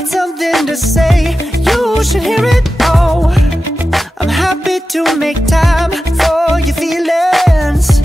got something to say. You should hear it, all. I'm happy to make time for your feelings.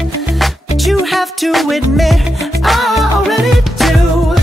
But you have to admit I already do.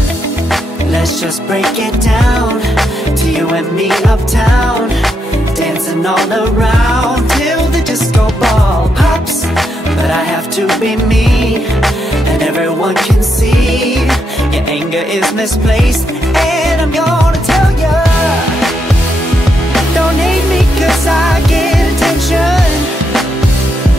Let's just break it down To you and me uptown. Dancing all around Till the disco ball pops. But I have to be me And everyone can see Your anger is misplaced. Gonna tell ya,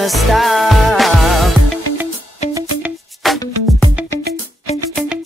gonna stop.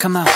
Come on.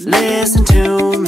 Listen to